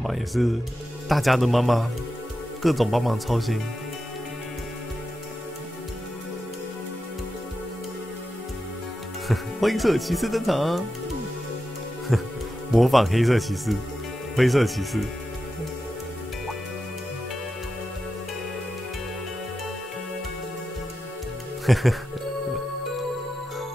妈也是大家的妈妈，各种帮忙操心。灰色骑士登场，模仿黑色骑士，灰色骑士。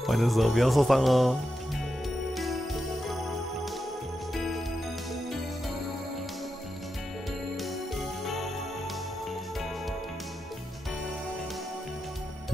玩的时候不要受伤哦。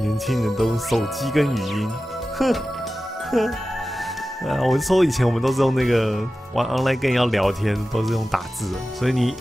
年轻人都用手机跟语音，哼哼。啊，我说以前我们都是用那个玩 online game 要聊天，都是用打字，所以你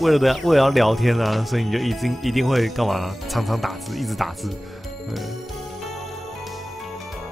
为了的为了要聊天啊，所以你就一定一定会干嘛？常常打字，一直打字，对。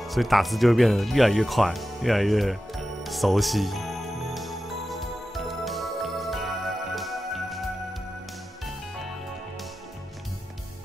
所以打字就会变得越来越快，越来越熟悉。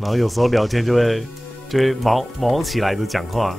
然后有时候聊天就会就会毛毛起来的讲话，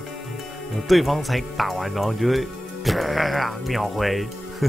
对方才打完，然后就会 秒回。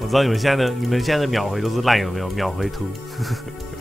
我知道你们现在的你们现在的秒回都是烂有没有？秒回图，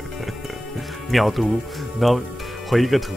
秒读，然后回一个图，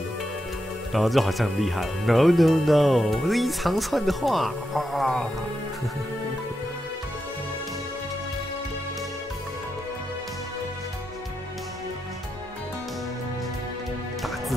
然后就好像很厉害。No no no，我是一长串的话，啊。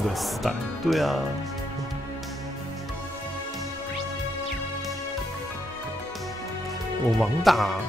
字的时代，对啊。我盲打，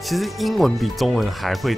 其实英文比中文还会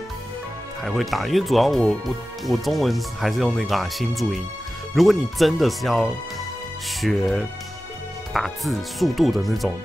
还会打，因为主要我我我中文还是用那个啊新注音。如果你真的是要学打字速度的那种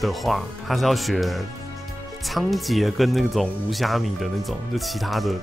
的话，他是要学仓颉跟那种无虾米的那种，就其他的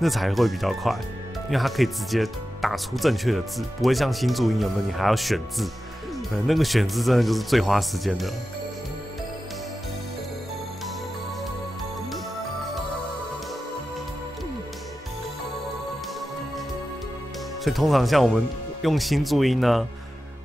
那才会比较快，因为它可以直接。打出正确的字，不会像新注音有没有？你还要选字，嗯，那个选字真的就是最花时间的。所以通常像我们用新注音呢，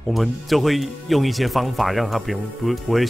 我们就会用一些方法让他不用不不会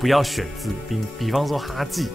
不要选字，比比方说哈记，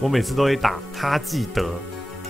我每次都会打哈记得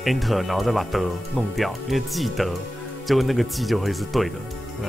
enter，然后再把得弄掉，因为记得。就那个记就会是对的，嗯，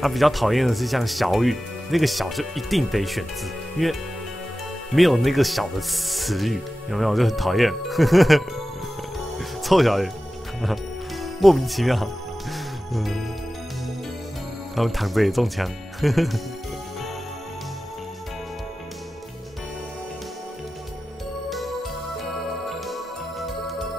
他比较讨厌的是像小雨那个小就一定得选字，因为没有那个小的词语，有没有？就很讨厌，臭小雨，莫名其妙，嗯，他们躺着也中枪，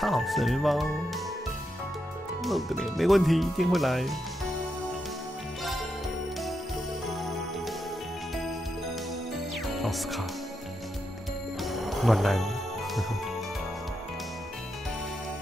唱好声音包。露个脸没问题，一定会来。奥斯卡，暖男，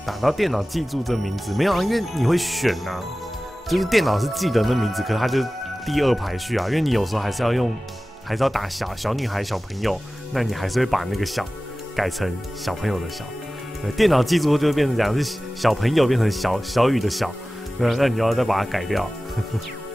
打到电脑记住这名字没有啊？因为你会选呐，就是电脑是记得那名字，可是它就第二排序啊。因为你有时候还是要用，还是要打小小女孩、小朋友，那你还是会把那个小改成小朋友的小。电脑记住就会变成讲是小朋友变成小小雨的小，那那你要再把它改掉。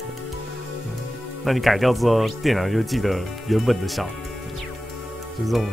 那你改掉之后，电脑就记得原本的小，就这种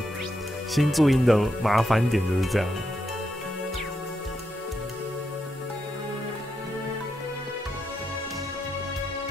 新注音的麻烦点就是这样。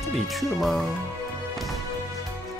这里去了吗？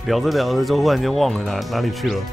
聊着聊着就忽然间忘了哪哪里去了。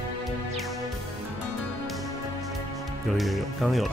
有有有，刚刚有了。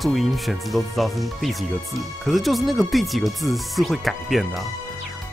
注音选字都知道是第几个字，可是就是那个第几个字是会改变的。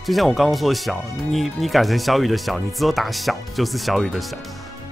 就像我刚刚说的小，你你改成小雨的小，你只有打小就是小雨的小，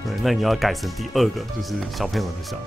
对，那你要改成第二个就是小朋友的小，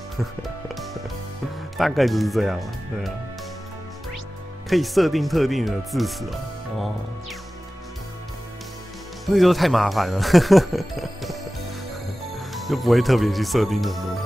大概就是这样了，对啊。可以设定特定的字词哦。哦，那就太麻烦了，就不会特别去设定那么多。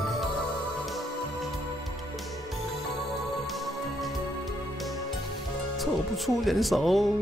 凑不出人手，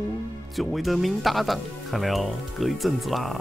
久违的名搭档，看来要隔一阵子啦。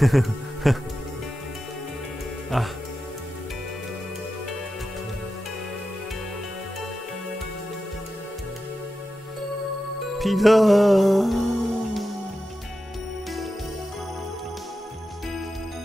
啊！皮特，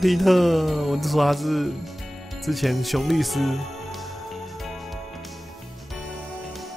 皮特，我就说他是之前熊律师，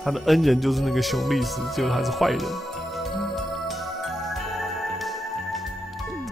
他的恩人就是那个熊律师，结果他是坏人，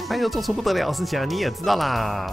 他又做出不得了的事情啊！你也知道啦。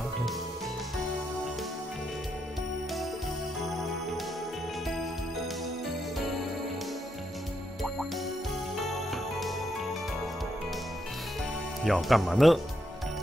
要干嘛呢？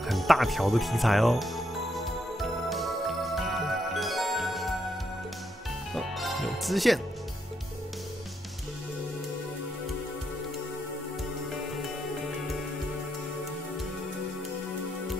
很大条的题材哦。有支线，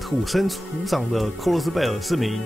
土生土长的克罗斯贝尔市民，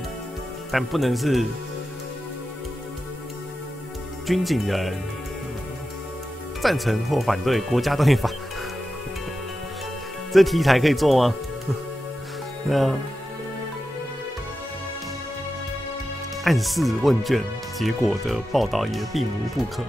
但不能是军警人。赞成或反对国家动员法。这题材可以做吗？对啊，暗示问卷结果的报道也并无不可。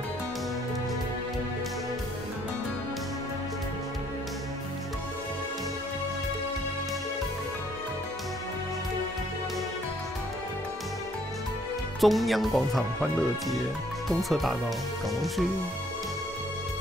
中央广场欢乐街东侧大道港湾区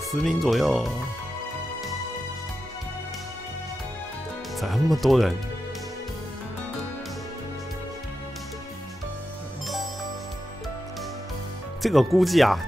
十名左右。这么多人，这个估计啊，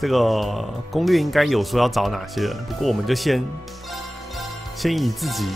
这个攻略应该有说要找哪些人。不过我们就先先以自己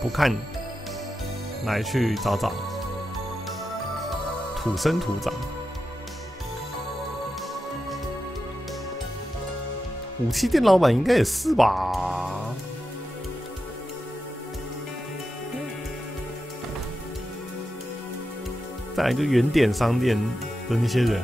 不看来去找找，土生土长，武器店老板应该也是吧。再来就原点商店的那些人，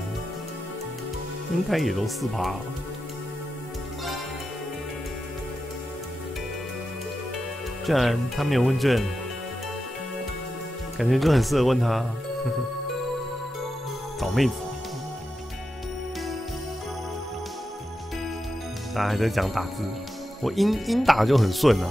应该也都是吧。居然他没有问卷，感觉就很适合问他 找妹子。大家还在讲打字，我音音打就很顺啊。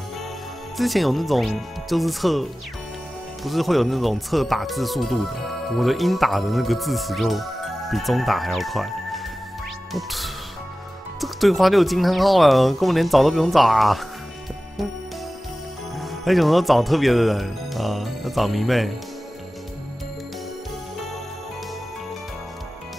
之前有那种就是测。不是会有那种测打字速度的，我的英打的那个字词就比中打还要快。我这个对话就有惊叹号了，根本连找都不用找啊！还想说找特别的人啊，要找迷妹。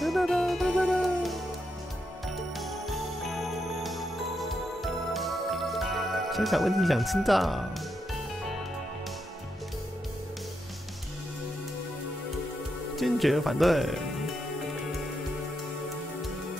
哒哒哒哒哒哒。小小问题想知道。坚决反对，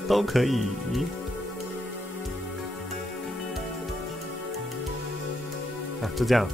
都可以。啊，就这样。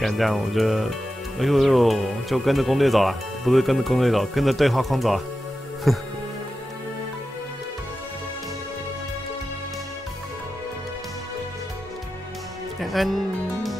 看这样，我觉得，哎呦呦，就跟着攻略走了，不是跟着攻略走，跟着对话框走了。安安。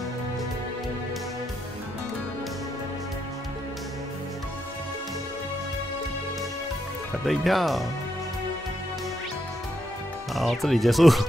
等一票，好，这里结束。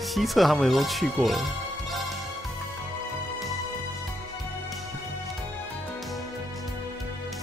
西侧他们都去过了。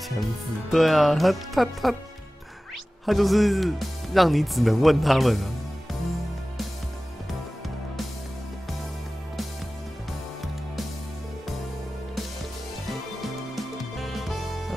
强子，对啊，他他他他就是让你只能问他们啊。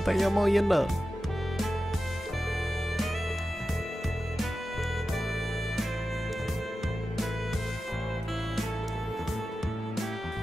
但要冒烟了！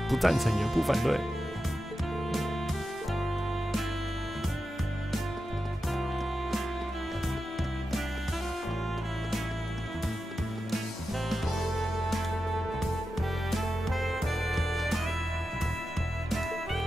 不赞成也不反对，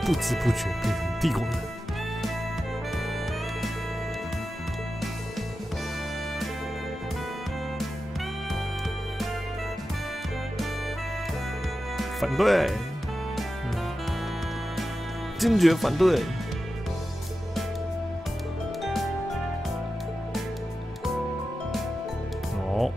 不知不觉变成地宫人。反对，坚决反对。哦，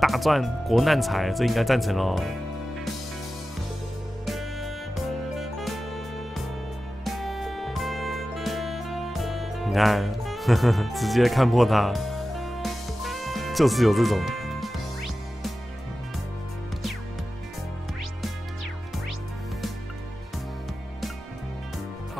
大赚国难财，这应该赞成喽。你看，呵 呵直接看破他，就是有这种。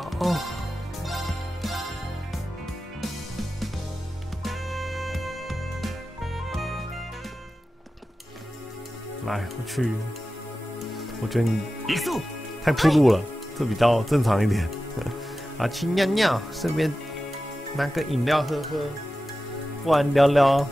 好，来，我去。我觉得你太铺路了，这比较正常一点。啊，去尿尿，顺便。拿个饮料喝喝，不玩聊聊，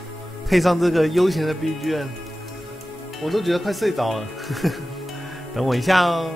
配上这个悠闲的 BGM，我都觉得快睡着了。等我一下哦。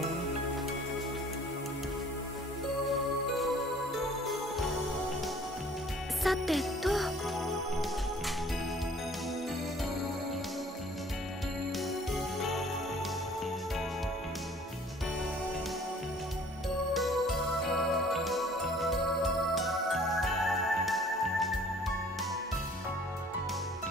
って。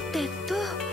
ってどう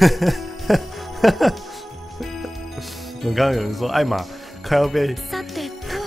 我刚刚有人说艾玛快要被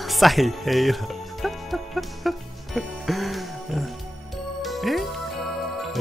晒黑了。哎，哎，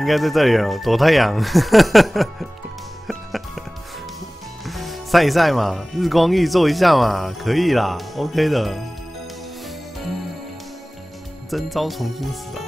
应该在这里哦，躲太阳，晒一晒嘛，日光浴做一下嘛，可以啦，OK 的。真招重新死啊！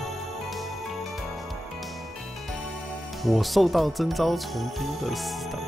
我受到征召从军的死党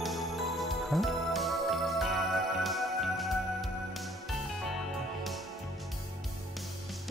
啊？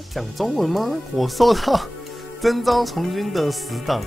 讲中文吗？我受到征召从军的死党，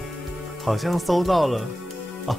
好像收到了啊。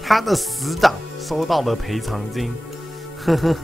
他的死党收到了赔偿金。呵呵，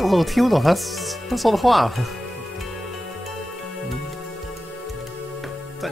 我听不懂他他说的话。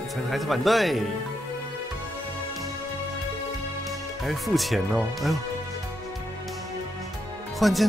成还是反对？还会付钱哦！哎呦，忽然间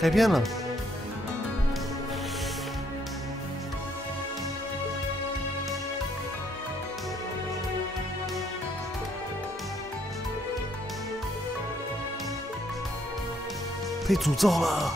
改变了，被诅咒了！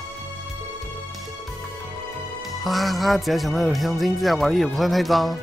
哈哈哈！只要想到有香精，这样法力也不算太糟。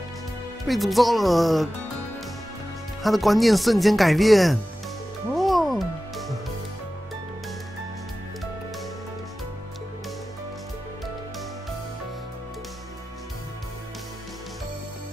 被诅咒了，他的观念瞬间改变。哦，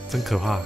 真可怕。